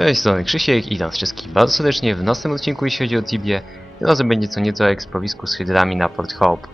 Cześć, strony Krzysiek i witam wszystkich bardzo serdecznie w następnym odcinku jeśli chodzi o Tibię. Tym razem będzie co nieco ekspowisku z hydrami na Port Hope.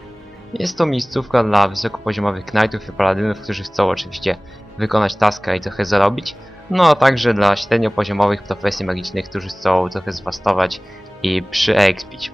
Jest to miejscówka dla wysokopoziomowych knightów i paladynów, którzy chcą oczywiście wykonać taska i trochę zarobić, no a także dla średniopoziomowych profesji magicznych, którzy chcą trochę zwastować i przyekspić.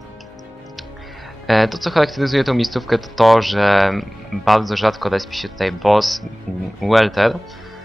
E, To co charakteryzuje tą miejscówkę to to, że bardzo rzadko respi się tutaj boss mm, Welter,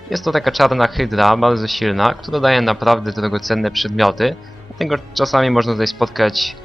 jest to taka czarna hydra, bardzo silna, która daje naprawdę drogocenne przedmioty. Dlatego czasami można tutaj spotkać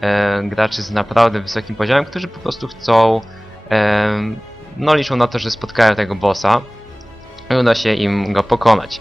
e, graczy z naprawdę wysokim poziomem, którzy po prostu chcą, e, no liczą na to, że spotkają tego bossa i uda się im go pokonać.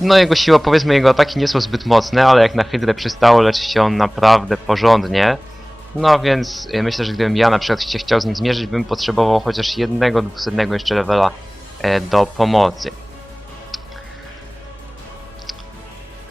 No jego siła, powiedzmy jego ataki nie są zbyt mocne, ale jak na hydrę przystało, leczy się on naprawdę porządnie. No więc e, myślę, że gdybym ja na przykład się chciał z nim zmierzyć, bym potrzebował chociaż jednego, dwusetnego jeszcze levela e, do pomocy.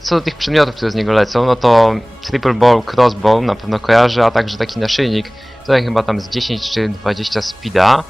Co do tych przedmiotów, które z niego lecą, no to Triple Ball Crossbow na pewno kojarzę, a także taki naszyjnik, tutaj chyba tam z 10 czy 20 speeda.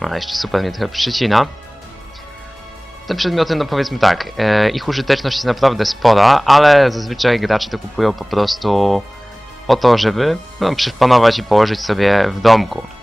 No jeszcze super mnie trochę przycina. Te przedmioty, no powiedzmy tak, e, ich użyteczność jest naprawdę spora, ale zazwyczaj gracze to kupują po prostu po to, żeby no, i położyć sobie w domku.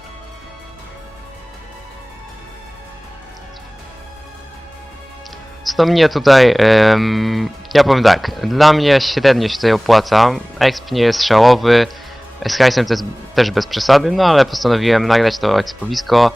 Do mnie tutaj, em, ja powiem tak, dla mnie średnio się tutaj opłaca, exp nie jest szałowy, z hajsem też, też bez przesady, no ale postanowiłem nagrać to expowisko,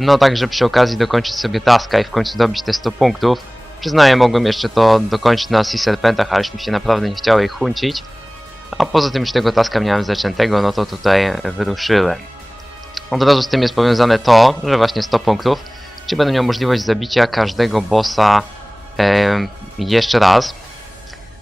no także przy okazji dokończyć sobie taska i w końcu dobić te 100 punktów. Przyznaję, mogłem jeszcze to dokończyć na Sea Serpentach, ale już mi się naprawdę nie chciało ich huncić. A poza tym już tego taska miałem zaczętego, no to tutaj wyruszyłem. Od razu z tym jest powiązane to, że właśnie 100 punktów, czy będę miał możliwość zabicia każdego bossa jeszcze raz.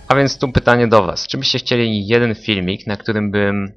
A więc tu pytanie do Was. Czy byście chcieli jeden filmik, na którym bym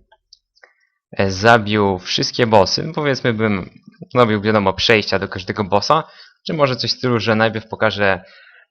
e, zabił wszystkie bossy? No Powiedzmy bym robił wiadomo przejścia do każdego bossa, czy może coś w stylu, że najpierw pokażę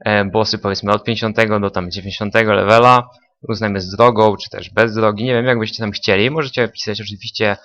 e, bossy powiedzmy od 50 do tam 90 levela, uznajmy z drogą, czy też bez drogi, nie wiem jak byście tam chcieli, możecie pisać oczywiście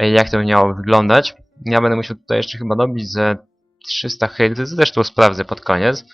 e, jak to miało wyglądać. Ja będę musiał tutaj jeszcze chyba dobić ze 300 hydry, zresztą sprawdzę pod koniec.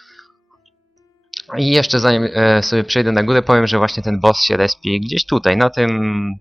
I jeszcze zanim e, sobie przejdę na górę, powiem, że właśnie ten boss się respi gdzieś tutaj, na tym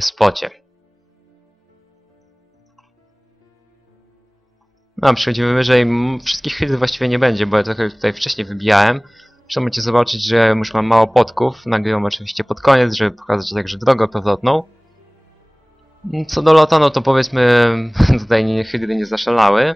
spocie. No, przechodzimy wyżej. Wszystkich hydr właściwie nie będzie, bo ja trochę tutaj wcześniej wybijałem. Zresztą możecie zobaczyć, że już mam mało podków. Nagrywam oczywiście pod koniec, żeby pokazać także drogę powrotną. Co do lota, no to powiedzmy, tutaj hydry nie zaszalały.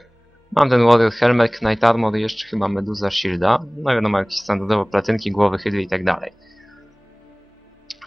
Mam ten Warrior Helmet, Knight Armor i jeszcze chyba Medusa Shielda. No wiadomo, jakieś standardowe platynki, głowy hydry i tak dalej.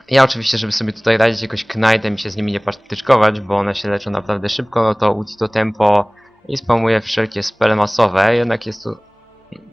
Ja oczywiście, żeby sobie tutaj radzić jakoś Knightem i się z nimi nie patyczkować, bo one się leczą naprawdę szybko, no to ulti to tempo i spamuję wszelkie spele masowe, jednak jest to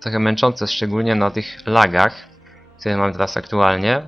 trochę męczące, szczególnie na tych lagach, które mam teraz aktualnie.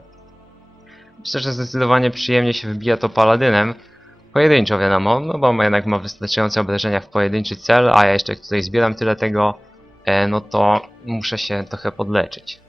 Myślę, że zdecydowanie przyjemnie się wybija to paladynem. Pojedynczo wiadomo, no bo jednak ma wystarczające obrażenia w pojedynczy cel, a ja jeszcze tutaj zbieram tyle tego, e, no to muszę się trochę podleczyć.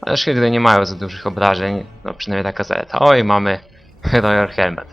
Ale hydry nie mają za dużych obrażeń, no przynajmniej taka zaleta. Oj, mamy Royal Helmet.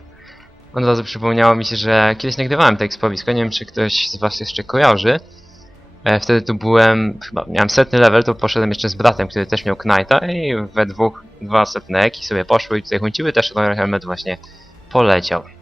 Od razu przypomniało mi się, że kiedyś nagrywałem to ekspowisko, nie wiem czy ktoś z was jeszcze kojarzy. E, wtedy tu byłem, chyba miałem setny level, to poszedłem jeszcze z bratem, który też miał Knighta i we dwóch, dwa setne eki sobie poszły i tutaj hunciły, też Royal Helmet właśnie poleciał.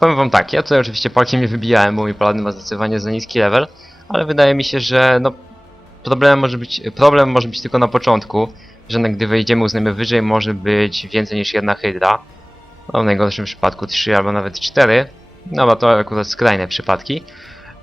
Powiem wam tak, ja tutaj oczywiście palkiem nie wybijałem, bo mój paladyn ma zdecydowanie za niski level, ale wydaje mi się, że no problem może być, problem może być tylko na początku, że na- gdy wejdziemy uznajmy wyżej może być więcej niż jedna hydra. No w najgorszym przypadku 3 albo nawet 4. No bo to akurat skrajne przypadki.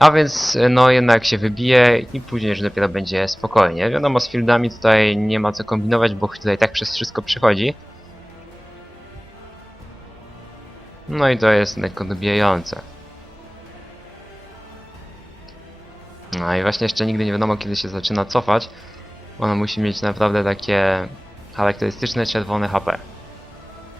A więc no jednak się wybije i później już dopiero będzie spokojnie. Wiadomo z fieldami tutaj nie ma co kombinować, bo tutaj tak przez wszystko przychodzi. No i to jest lekko dobijające. No i właśnie jeszcze nigdy nie wiadomo kiedy się zaczyna cofać. Ona musi mieć naprawdę takie charakterystyczne czerwone HP.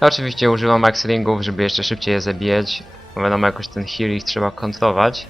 Ja oczywiście używam max ringów, żeby jeszcze szybciej je zabijać. Wiadomo, jakoś ten heal ich trzeba kontrolować.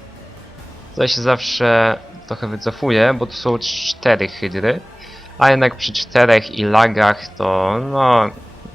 Tutaj się zawsze trochę wycofuję, bo tu są cztery hydry. A jednak przy czterech i lagach to no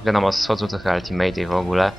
wiadomo schodzą trochę ultimate i w ogóle.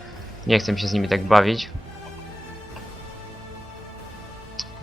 Nie chcę się z nimi tak bawić.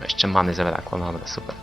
Jeszcze many zabrakło, no dobra, super.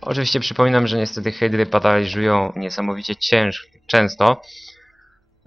Oczywiście przypominam, że niestety hydry paraliżują niesamowicie cięż często.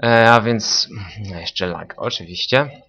E, a więc no jeszcze lag, oczywiście.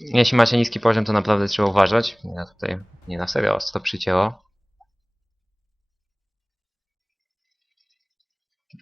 Jeśli macie niski poziom, to naprawdę trzeba uważać. Ja tutaj nie na serio ostro przycięło.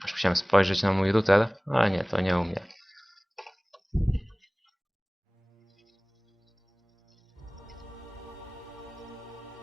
Aż musiałem spojrzeć na mój router, ale nie, to nie u mnie.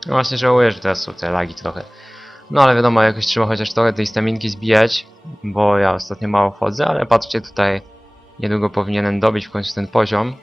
No właśnie żałuję, że teraz są te lagi trochę. No ale wiadomo, jakoś trzeba chociaż trochę tej staminki zbijać, bo ja ostatnio mało chodzę, ale patrzcie tutaj, niedługo powinienem dobić w końcu ten poziom.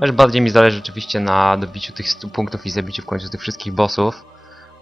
Aż bardziej mi zależy oczywiście na dobiciu tych 100 punktów i zabiciu w końcu tych wszystkich bossów.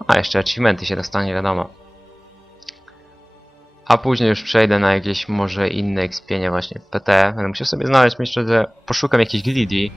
A jeszcze achievementy się dostanie, wiadomo. A później już przejdę na jakieś może inne ekspienie właśnie PT. Będę musiał sobie znaleźć, myślę, że poszukam jakiejś greedy,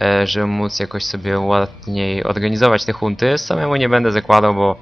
e, żeby móc jakoś sobie ładniej organizować te hunty. Samemu nie będę zakładał, bo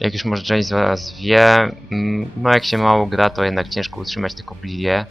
jak już może część z was wie, mm, no jak się mało gra, to jednak ciężko utrzymać tylko blilie.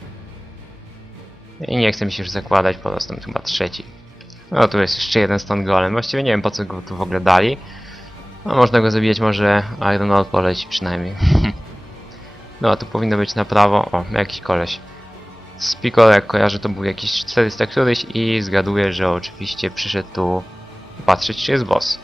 I nie chcę mi się już zakładać, po prostu chyba trzeci. No tu jest jeszcze jeden stąd golem. Właściwie nie wiem po co go tu w ogóle dali. No można go zabijać, może Iron Ore poleci przynajmniej. no tu powinno być na prawo. O, jakiś koleś. Z Piccolo jak kojarzę to był jakiś 400 któryś i zgaduję, że oczywiście przyszedł tu patrzeć czy jest boss.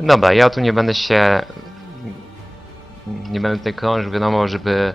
Dobra, ja tu nie będę się... Nie będę tutaj krążył, wiadomo, żeby...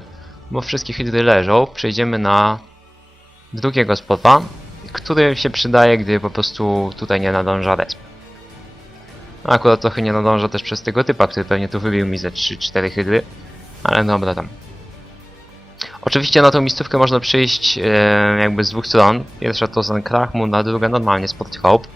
Bo wszystkie hydry leżą. Przejdziemy na drugiego spota, który się przydaje, gdy po prostu tutaj nie nadąża resp. No, Akurat trochę nie nadąża też przez tego typa, który pewnie tu wybił mi ze 3-4 hydry. Ale dobra tam. Oczywiście na tą miejscówkę można przyjść e, jakby z dwóch stron. Pierwsza to Zen Krachmun, a druga normalnie Sport Hope.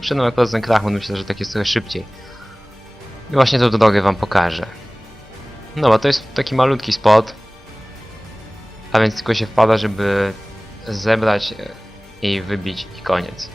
Przy tym akurat Zen Krachmun myślę, że tak jest trochę szybciej. I właśnie tą drogę wam pokażę. Dobra, to jest taki malutki spot. A więc tylko się wpada, żeby zebrać e, i wybić i koniec.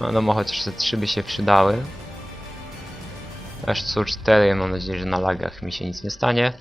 No, no chociaż te trzy by się przydały. Aż są cztery, mam nadzieję, że na lagach mi się nic nie stanie.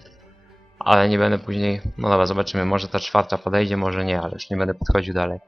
Ale nie będę później... No dobra, zobaczymy. Może ta czwarta podejdzie, może nie, ale już nie będę podchodził dalej.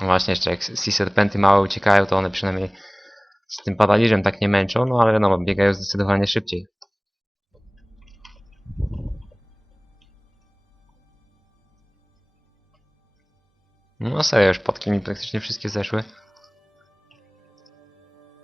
No Właśnie, jeszcze jak Serpenty małe uciekają, to one przynajmniej z tym paraliżem tak nie męczą, no ale wiadomo, biegają zdecydowanie szybciej. No serio, już podki mi praktycznie wszystkie zeszły.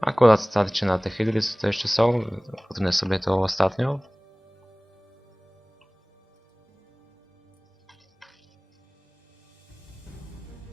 Akurat starczy na te hydry, co to jeszcze są. Potem sobie to ostatnio.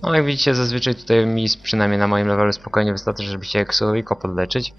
No jak widzicie, zazwyczaj tutaj mi, przynajmniej na moim levelu, spokojnie wystarczy, żeby się Exoriko podleczyć.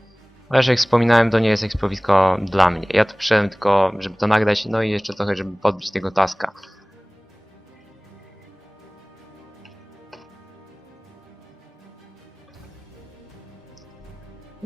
Ale jak wspominałem, to nie jest ekspowisko dla mnie. Ja tu przyszedłem tylko, żeby to nagrać, no i jeszcze trochę, żeby podbić tego taska.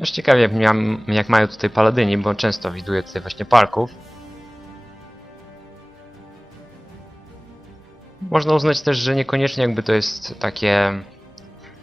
Już ciekawie, jak, miałem, jak mają tutaj paladyni, bo często widuję tutaj właśnie parków. Można uznać też, że niekoniecznie jakby to jest takie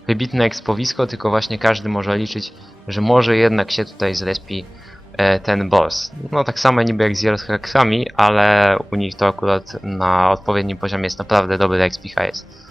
wybitne ekspowisko, tylko właśnie każdy może liczyć, że może jednak się tutaj zrespi e, ten boss. No tak samo niby jak z Jorhaksami, ale u nich to akurat na odpowiednim poziomie jest naprawdę dobry XP jest.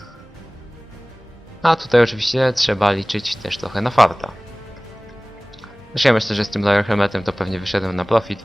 A tutaj oczywiście trzeba liczyć też trochę na farta. Zresztą ja myślę, że z tym Dire Helmetem to pewnie wyszedłem na profit.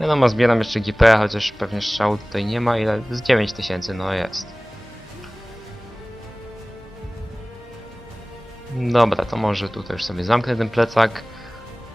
Wiadomo, zbieram jeszcze GP, chociaż pewnie strzału tutaj nie ma, ile? Z 9000, no jest. Dobra, to może tutaj już sobie zamknę ten plecak.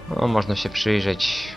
No, można się przyjrzeć.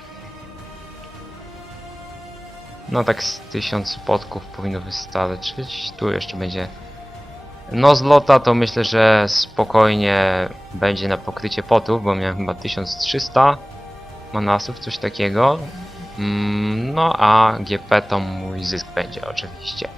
No tak z 1000 spotków powinno wystarczyć. Tu jeszcze będzie no z lota to myślę, że spokojnie będzie na pokrycie potów, bo miałem chyba 1300 manasów, coś takiego. Mm, No a GP to mój zysk będzie oczywiście.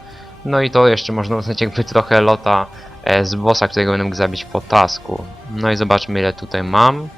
No i to jeszcze można uznać jakby trochę lota e, z bossa, którego będę mógł zabić po tasku. No i zobaczmy ile tutaj mam.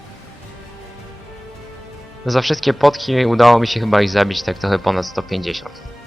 Za wszystkie potki udało mi się chyba ich zabić tak trochę ponad 150.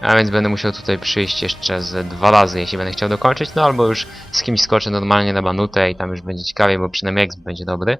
A więc będę musiał tutaj przyjść jeszcze ze dwa razy, jeśli będę chciał dokończyć, no albo już z kimś skoczę normalnie na banutę i tam już będzie ciekawie, bo przynajmniej exp będzie dobry.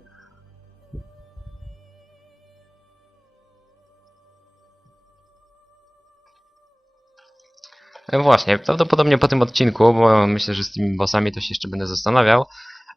E właśnie, prawdopodobnie po tym odcinku, bo myślę, że z tymi bossami to się jeszcze będę zastanawiał,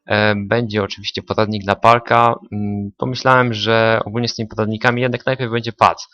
e będzie oczywiście poradnik dla Parka. Mm, pomyślałem, że ogólnie z tymi poradnikami jednak najpierw będzie pad,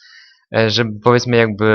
e, żeby powiedzmy jakby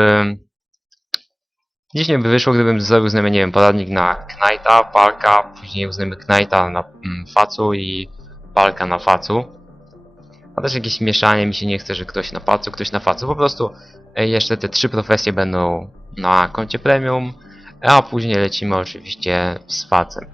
Dziwnie by wyszło, gdybym zrobił z nie wiem, poradnik na Knighta, Parka, później uznajmy Knighta na mm, Facu i Parka na Facu. A też jakieś mieszanie mi się nie chce, że ktoś na Facu, ktoś na Facu. Po prostu e, jeszcze te trzy profesje będą na koncie premium, a później lecimy oczywiście z Facem.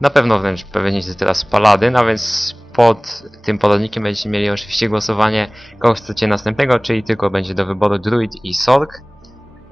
Na pewno wręcz pewnie jest teraz Paladyn, a więc pod tym poradnikiem będziecie mieli oczywiście głosowanie kogo chcecie następnego, czyli tylko będzie do wyboru Druid i Sork.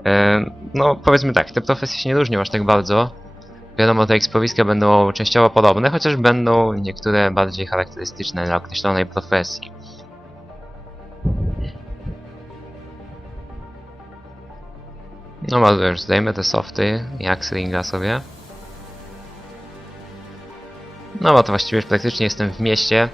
Em, No powiedzmy tak, te profesje się nie różnią aż tak bardzo. Wiadomo, te ekspowiska będą częściowo podobne, chociaż będą niektóre bardziej charakterystyczne dla określonej profesji. No bardzo już zdejmę te softy jak slinga sobie. No bo to właściwie już praktycznie jestem w mieście.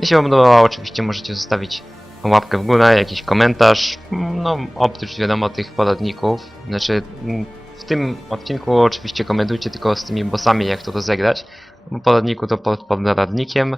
Jeśli wam podobało, oczywiście możecie zostawić łapkę w górę, jakiś komentarz. No oprócz wiadomo tych poradników. Znaczy mm, w tym odcinku oczywiście komentujcie tylko z tymi bossami jak to rozegrać. W poradniku to pod poradnikiem.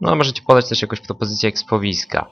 No możecie podać też jakąś propozycję ekspowiska.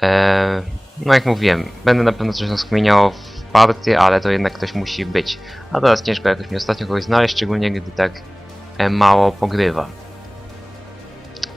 Eee, no jak mówiłem, będę na pewno coś rozkminiał w party, ale to jednak ktoś musi być. A teraz ciężko jakoś mi ostatnio kogoś znaleźć, szczególnie gdy tak e, mało pogrywa.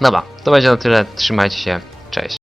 Dobra, to będzie na tyle. Trzymajcie się. Cześć.